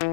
Hey!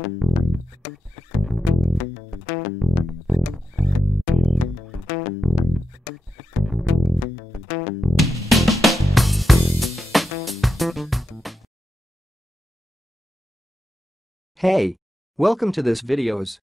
Welcome to this videos.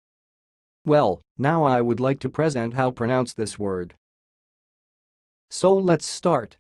Well, now I would like to present how pronounce this word. So let's start.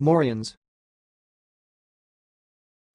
Morians.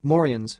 Morians.